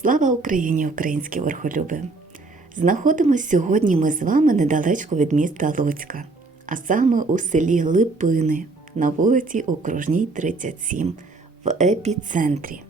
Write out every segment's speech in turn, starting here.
Слава Україні, українські орхолюби! Знаходимось сьогодні ми з вами недалечко від міста Луцька, а саме у селі Липини на вулиці Окружній 37 в епіцентрі.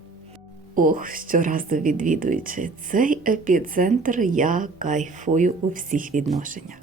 Ох, щоразу відвідуючи цей епіцентр, я кайфую у всіх відношеннях.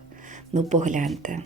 Ну погляньте.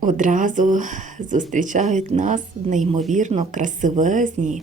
Одразу зустрічають нас неймовірно красивезні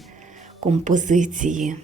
композиції,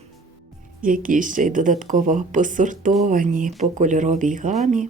які ще й додатково посортовані по кольоровій гамі.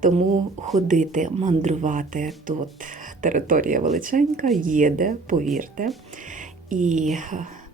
Тому ходити, мандрувати тут територія величенька, є де, повірте. І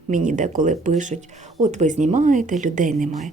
мені деколи пишуть: от ви знімаєте, людей немає.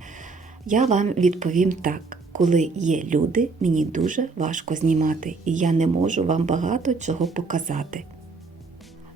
Я вам відповім так. Коли є люди, мені дуже важко знімати, і я не можу вам багато чого показати.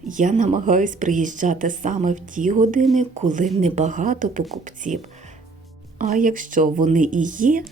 Я намагаюсь приїжджати саме в ті години, коли небагато покупців. А якщо вони і є,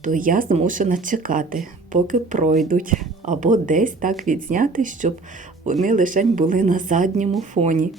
то я змушена чекати, поки пройдуть, або десь так відзняти, щоб вони лишень були на задньому фоні.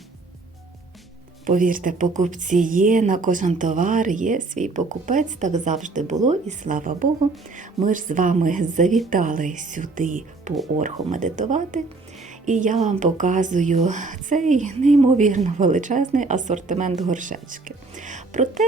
Повірте, покупці є, на кожен товар є свій покупець, так завжди було, і слава Богу, ми ж з вами завітали сюди по орху медитувати. І я вам показую цей неймовірно величезний асортимент горшечки. Проте,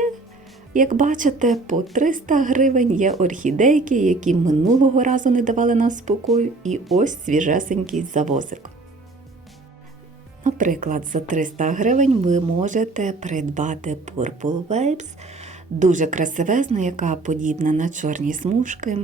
як бачите, по 300 гривень є орхідейки, які минулого разу не давали нам спокою, і ось свіжесенький завозик. Наприклад, за 300 гривень ви можете придбати Purple Vapes, дуже красивезна, яка подібна на чорні смужки.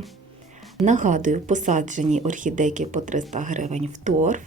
Нагадую, посаджені орхідейки по 300 гривень в торф.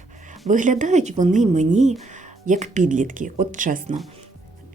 Виглядають вони мені як підлітки, от чесно.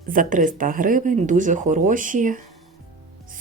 За 300 гривень дуже хороші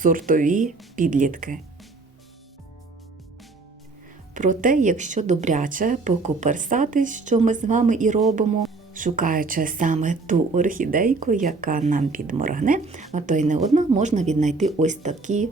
сортові підлітки. Проте, якщо добряче покуперсати, що ми з вами і робимо, шукаючи саме ту орхідейку, яка нам підморгне, а то й не одна, можна віднайти ось такі,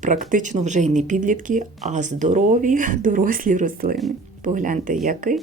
практично вже й не підлітки, а здорові дорослі рослини. Погляньте, який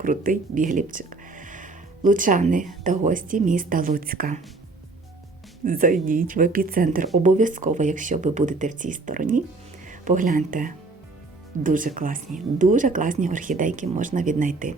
крутий бігліпчик. Лучани та гості міста Луцька. Зайдіть в епіцентр обов'язково, якщо ви будете в цій стороні. Погляньте, Дуже класні, дуже класні орхідейки можна віднайти.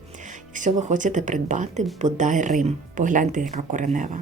Якщо ви хочете придбати бодай Рим, погляньте, яка коренева.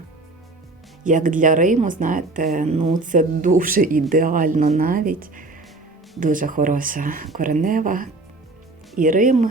Як для Риму, знаєте, ну це дуже ідеально навіть. Дуже хороша коренева. І Рим,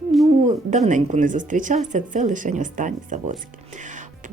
ну, давненько не зустрічався, це лише останні завозки.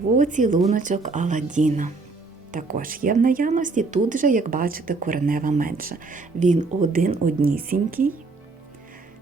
Поцілуночок Аладдіна також є в наявності. Тут же, як бачите, коренева менша. Він один однісінький.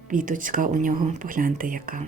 Квіточка у нього, погляньте, яка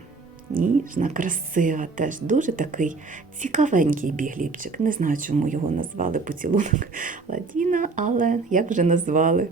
ніжна, красива, теж дуже такий цікавенький бігліпчик. Не знаю, чому його назвали поцілунок Ладіна, але як вже назвали.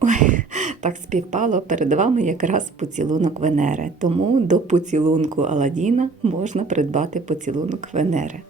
Ой, так співпало перед вами якраз поцілунок Венери. Тому до поцілунку Аладдіна можна придбати поцілунок Венери.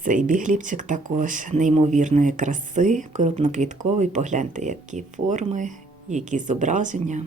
Цей бігліпчик також неймовірної краси, крупноквітковий. Погляньте, які форми, які зображення.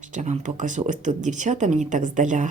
Ще вам покажу. Ось тут дівчата мені так здаля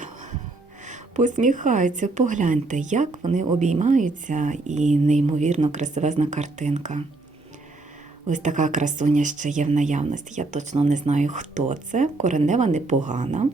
посміхаються. Погляньте, як вони обіймаються, і неймовірно красивезна картинка. Ось така красуня ще є в наявності. Я точно не знаю, хто це. Коренева непогана,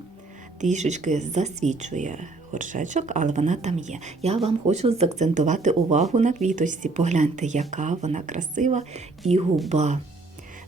трішечки засвічує горшечок, але вона там є. Я вам хочу заакцентувати увагу на квіточці. Погляньте, яка вона красива і губа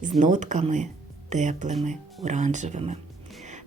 з нотками теплими, оранжевими.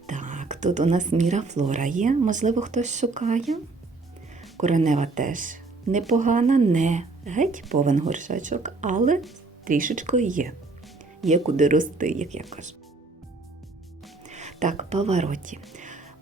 Так, тут у нас міра флора є, можливо, хтось шукає. Коренева теж непогана, не геть повен горшечок, але трішечко є. Є куди рости, як я кажу. Так, повороті.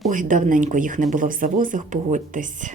Ой, давненько їх не було в завозах, погодьтесь.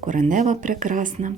Коренева прекрасна.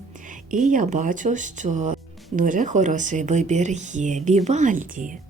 І я бачу, що дуже хороший вибір є Вівальді.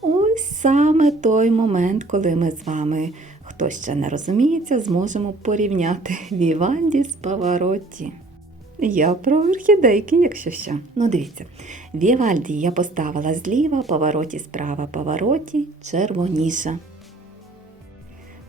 Ось саме той момент, коли ми з вами, хто ще не розуміється, зможемо порівняти Вівальді з Паваротті. Я про орхідейки, якщо що. Ну, дивіться, Вівальді я поставила зліва, повороті справа, повороті червоніша.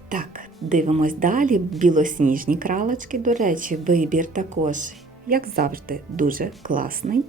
Так, дивимось далі. Білосніжні кралочки, до речі, вибір також, як завжди, дуже класний.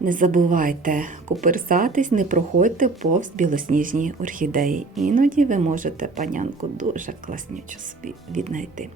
Не забувайте куперсатись, не проходьте повз білосніжні орхідеї. Іноді ви можете панянку дуже класнючу собі віднайти.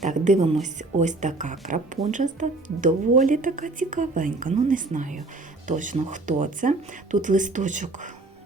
Так, дивимось, ось така крапунчаста, доволі така цікавенька. Ну, не знаю точно хто це. Тут листочок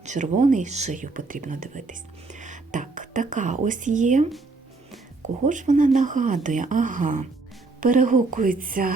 червоний, шию потрібно дивитись. Так, така ось є. Кого ж вона нагадує? Ага. Перегукується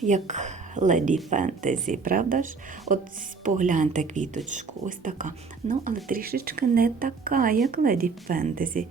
як леді фентезі, правда ж? От погляньте квіточку, ось така. Ну, але трішечки не така, як леді фентезі.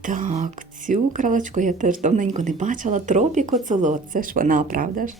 Так, цю кралочку я теж давненько не бачила. Тропіко цело, це ж вона, правда ж?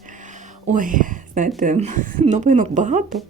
Ой, знаєте, новинок багато.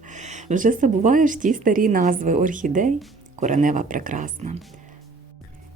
Вже забуваєш ті старі назви орхідей. Коренева прекрасна.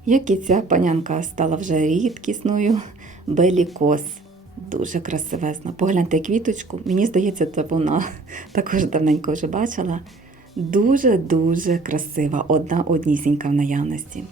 Як і ця панянка стала вже рідкісною, белікос. Дуже красивесна. Погляньте квіточку. Мені здається, це вона також давненько вже бачила. Дуже-дуже красива, одна однісінька в наявності.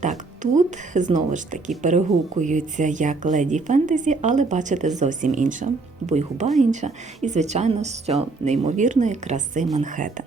Так, тут знову ж таки перегукуються як леді фентезі, але бачите зовсім інша, бо й губа інша, і, звичайно, що неймовірної краси Манхеттен.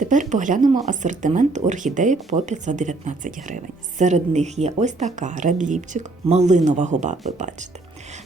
Тепер поглянемо асортимент орхідеїк по 519 гривень. Серед них є ось така редліпчик, малинова губа, ви бачите.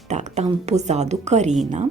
Так, там позаду Каріна.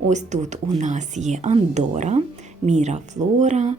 Ось тут у нас є Андора, Міра Флора.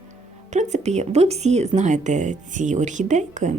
В принципі, ви всі знаєте ці орхідейки,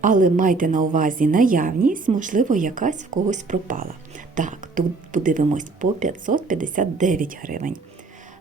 але майте на увазі наявність, можливо, якась в когось пропала. Так, тут подивимось по 559 гривень.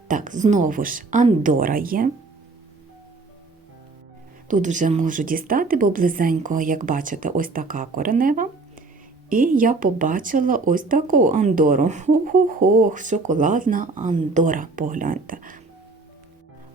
Так, знову ж Андора є. Тут вже можу дістати, бо близенько, як бачите, ось така коренева. І я побачила ось таку Андору. Ох-ох-ох, шоколадна Андора, погляньте.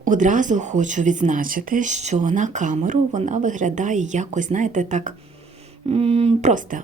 Одразу хочу відзначити, що на камеру вона виглядає якось, знаєте, так просто.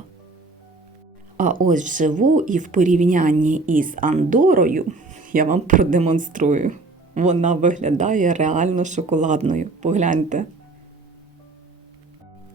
А ось вживу і в порівнянні із Андорою я вам продемонструю. Вона виглядає реально шоколадною. Погляньте.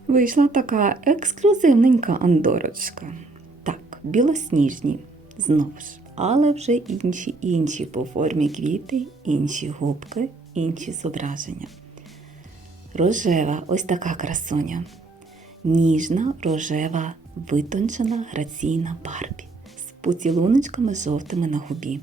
Вийшла така ексклюзивненька андорочка. Так, білосніжні, знову ж, але вже інші інші по формі квіти, інші губки, інші зображення. Рожева, ось така красуня. Ніжна, рожева, витончена, граційна барбі з поцілуночками жовтими на губі.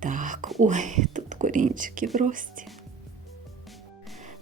Так, ой, тут корінчики в рості.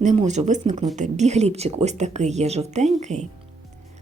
Не можу висмикнути. Бігліпчик ось такий є жовтенький.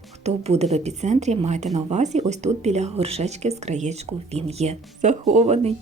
Хто буде в епіцентрі, майте на увазі, ось тут біля горшечки з краєчку він є захований.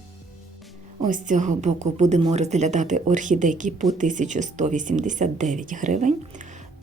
Ось з цього боку будемо розглядати орхідейки по 1189 гривень.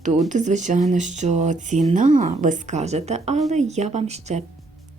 Тут, звичайно, що ціна, ви скажете, але я вам ще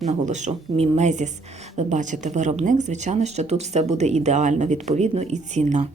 наголошу, мімезіс. Ви бачите, виробник, звичайно, що тут все буде ідеально, відповідно, і ціна.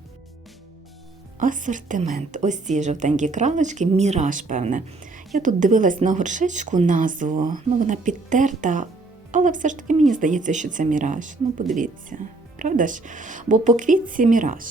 Асортимент. Ось ці жовтенькі кралочки, міраж, певне. Я тут дивилась на горшечку назву, ну вона підтерта, але все ж таки мені здається, що це міраж. Ну, подивіться, правда ж? Бо по квітці міраж.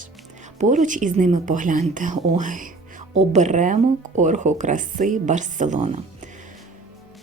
Поруч із ними погляньте. Ой, оберемок орхокраси Барселона.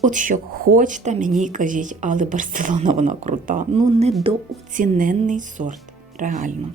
От що хочете, мені кажіть, але Барселона вона крута. Ну, недооціненний сорт, реально.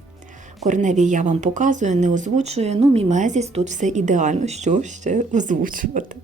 Корневі я вам показую, не озвучую. Ну, мімезіс тут все ідеально. Що ще озвучувати?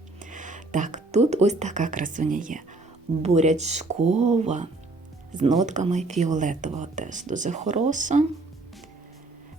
Так, тут ось така красуня є. Бурячкова з нотками фіолетового теж дуже хороша.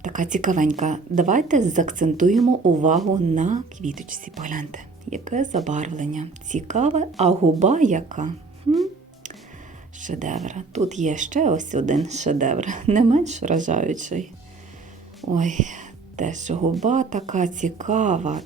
Така цікавенька. Давайте заакцентуємо увагу на квіточці. Погляньте, яке забарвлення. Цікаве, а губа яка? Хм? Шедевр. Тут є ще ось один шедевр, не менш вражаючий. Ой, теж губа така цікава,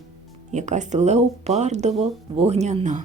якась леопардово-вогняна.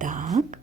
Так,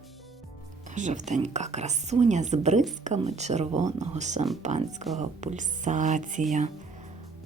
жовтенька красуня з бризками червоного шампанського пульсація.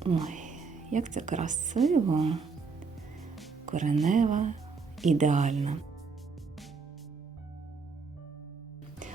Ой, як це красиво, коренева, ідеальна.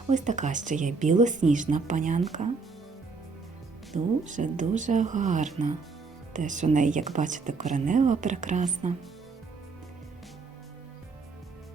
Ось така ще є білосніжна панянка. Дуже-дуже гарна. Теж у неї, як бачите, коренева прекрасна.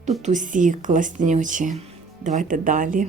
Тут усі класнючі. Давайте далі.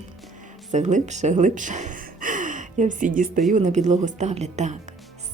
Все глибше, глибше. Я всі дістаю на підлогу ставлю. Так,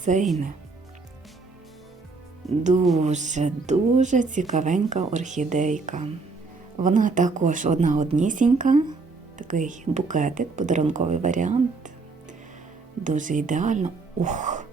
сейне. Дуже, дуже цікавенька орхідейка. Вона також одна однісінька, такий букетик, подарунковий варіант. Дуже ідеально. Ух!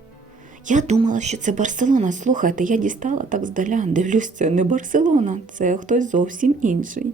Я думала, що це Барселона. Слухайте, я дістала так здаля. Дивлюсь, це не Барселона, це хтось зовсім інший.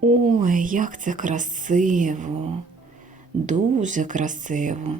Ой, як це красиво! Дуже красиво.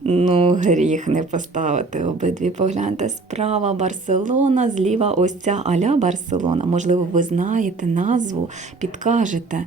Ну, гріх не поставити обидві. Погляньте, справа Барселона, зліва ось ця аля Барселона. Можливо, ви знаєте назву, підкажете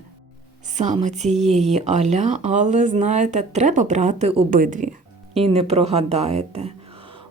саме цієї аля, але знаєте, треба брати обидві. І не прогадаєте.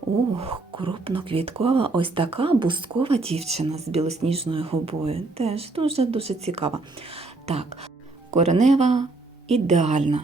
Ох, крупноквіткова, ось така бускова дівчина з білосніжною губою. Теж дуже-дуже цікава. Так, коренева ідеальна.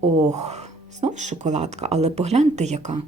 Ох, знов шоколадка, але погляньте яка.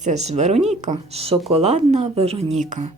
Це ж Вероніка, шоколадна Вероніка.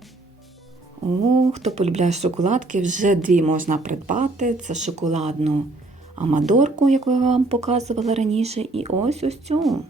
О, хто полюбляє шоколадки, вже дві можна придбати. Це шоколадну амадорку, яку я вам показувала раніше, і ось ось цю.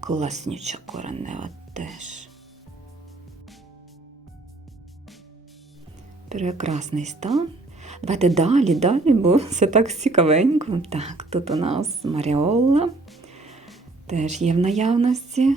Класнюча коренева теж. Прекрасний стан. Давайте далі, далі, бо це так цікавенько. Так, тут у нас Маріолла теж є в наявності.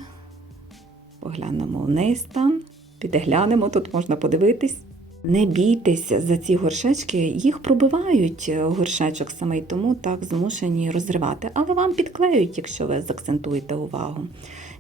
Поглянемо в неї стан, підглянемо, тут можна подивитись. Не бійтеся за ці горшечки, їх пробивають е, горшечок саме й тому так змушені розривати, але вам підклеють, якщо ви заакцентуєте увагу.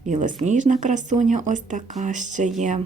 Білосніжна красуня ось така ще є.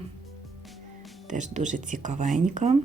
Теж дуже цікавенька.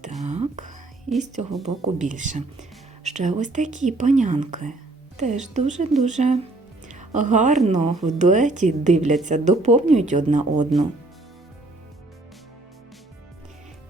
Так, і з цього боку більше. Ще ось такі панянки. Теж дуже-дуже гарно в дуеті дивляться, доповнюють одна одну.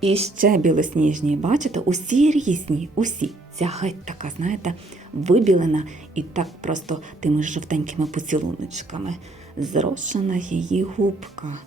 І ще білосніжні, бачите, усі різні, усі. Ця геть така, знаєте, вибілена і так просто тими жовтенькими поцілуночками. Зрошена її губка.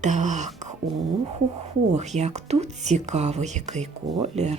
Так, ох, ох, ох, як тут цікаво, який колір.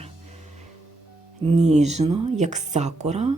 Ніжно, як сакура,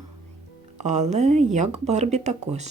але як Барбі також.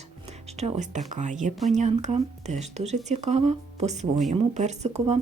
Ще ось така є панянка, теж дуже цікава, по-своєму персикова.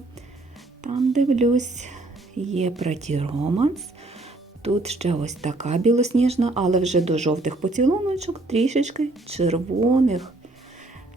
Там дивлюсь, є Pretty Romance. Тут ще ось така білосніжна, але вже до жовтих поцілуночок, трішечки червоних.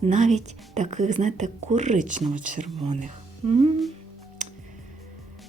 Навіть таких, знаєте, коричнево-червоних.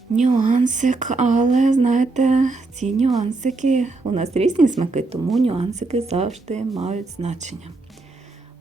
Нюансик, але знаєте, ці нюансики у нас різні смаки, тому нюансики завжди мають значення.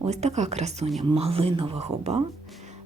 Ось така красуня, малинова губа.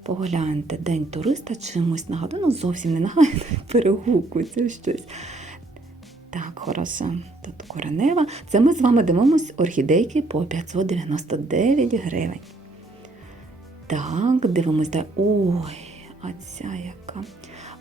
Погляньте, день туриста чимось нагадує, ну зовсім не нагадує, перегукується щось. Так, хорошо. Тут коренева. Це ми з вами дивимось орхідейки по 599 гривень. Так, дивимось далі. Ой, а ця яка.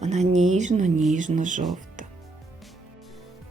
Вона ніжно-ніжно-жовта.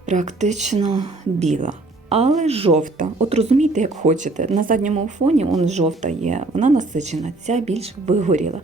Практично біла, але жовта. От розумієте, як хочете. На задньому фоні он жовта є, вона насичена, ця більш вигоріла.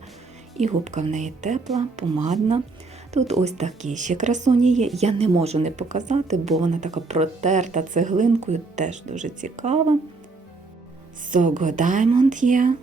І губка в неї тепла, помадна. Тут ось такі ще красуні є. Я не можу не показати, бо вона така протерта цеглинкою, теж дуже цікава. Сого Diamond є.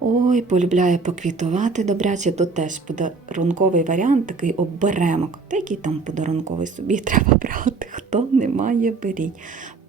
Ой, полюбляє поквітувати добряче, то теж подарунковий варіант, такий оберемок. Та який там подарунковий собі треба брати. Хто не має, беріть.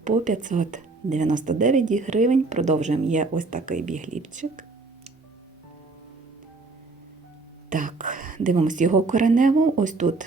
По 599 гривень. Продовжуємо. Є ось такий бігліпчик. Так, дивимось його коренево. Ось тут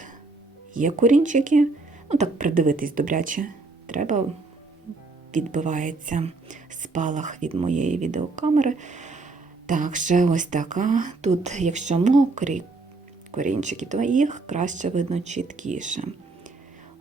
є корінчики. Ну так придивитись добряче. Треба відбивається спалах від моєї відеокамери. Так, ще ось така. Тут, якщо мокрі корінчики, то їх краще видно чіткіше.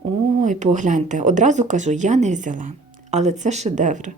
Ой, погляньте, одразу кажу, я не взяла, але це шедевр.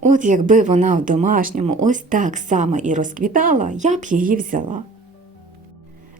От якби вона в домашньому ось так само і розквітала, я б її взяла.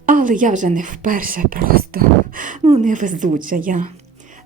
Але я вже не вперше просто, ну, невезуча я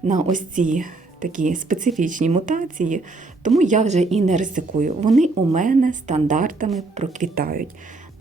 на ось ці такі специфічні мутації, тому я вже і не ризикую. Вони у мене стандартами проквітають.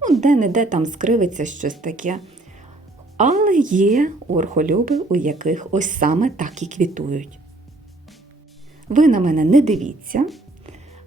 Ну, де-не-де там скривиться щось таке. Але є орхолюби, у яких ось саме так і квітують. Ви на мене не дивіться.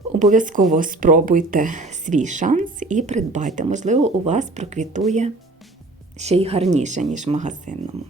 Обов'язково спробуйте свій шанс і придбайте. Можливо, у вас проквітує ще й гарніше, ніж в магазинному.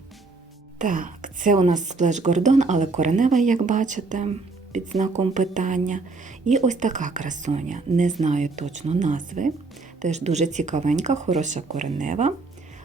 Так, це у нас сплеш гордон, але коренева, як бачите, під знаком питання. І ось така красоня. Не знаю точно назви. Теж дуже цікавенька, хороша коренева.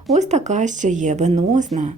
Ось така ще є венозна.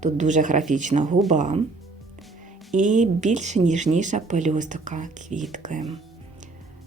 Тут дуже графічна губа. І більш ніжніша пелюстка квітки.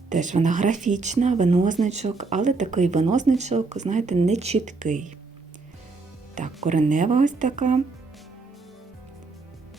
Теж вона графічна, винозничок, але такий винозничок, знаєте, не чіткий. Так, коренева ось така.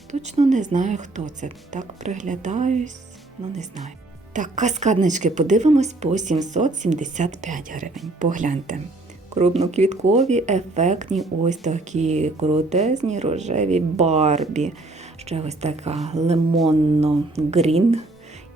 Точно не знаю, хто це. Так приглядаюсь, ну не знаю. Так, каскаднички подивимось по 775 гривень. Погляньте. Крупноквіткові, ефектні, ось такі крутезні рожеві барбі. Ще ось така лимонно-грін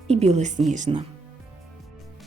і білосніжна.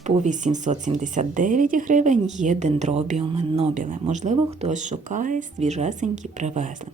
По 879 гривень є дендробіуми нобіле. Можливо, хтось шукає свіжесенькі привезли.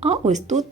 А ось тут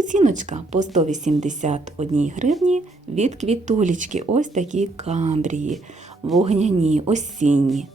оціночка по 181 гривні від квітулечки. Ось такі камбрії, вогняні, осінні.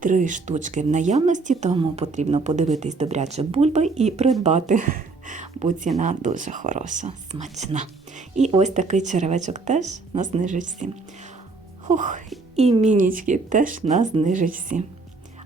Три штучки в наявності, тому потрібно подивитись добряче бульби і придбати, бо ціна дуже хороша, смачна. І ось такий черевичок теж на знижечці. Ох, і мінічки теж на знижечці.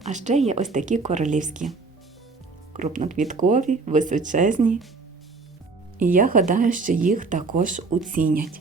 А ще є ось такі королівські. Крупноквіткові, височезні. І я гадаю, що їх також оцінять.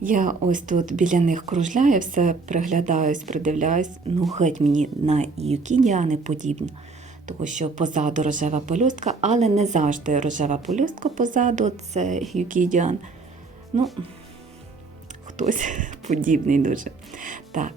Я ось тут біля них кружляю, все приглядаюсь, придивляюсь, ну геть мені на юкідіа не подібно, тому що позаду рожева полюстка, але не завжди рожева полюстка позаду це юкідіан. Ну, хтось подібний дуже. Так,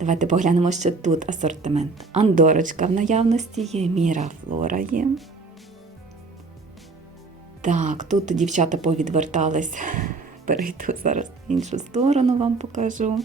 давайте поглянемо, що тут асортимент. Андорочка в наявності є, Міра Флора є. Так, тут дівчата повідвертались. Перейду зараз в іншу сторону вам покажу.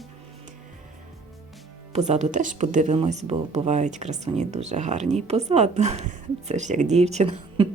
Позаду теж подивимось, бо бувають красуні дуже гарні і позаду. Це ж як дівчина.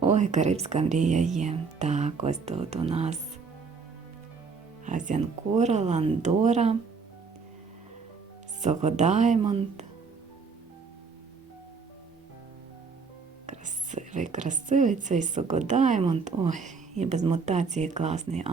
Ой, Карибська мрія є. Так, ось тут у нас Азянкора, Ландора, Сого Даймонд. Красивий, красивий цей Сого Даймонд. Ой, і без мутації класний.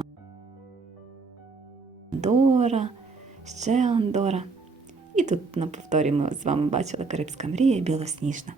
Андора, ще Андора. І тут на повторі ми з вами бачили Карибська мрія і білосніжна.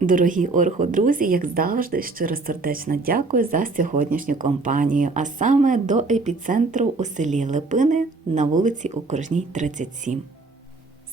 Дорогі орходрузі, як завжди, щиро сердечно дякую за сьогоднішню компанію, а саме до епіцентру у селі Липини на вулиці Окружній, 37.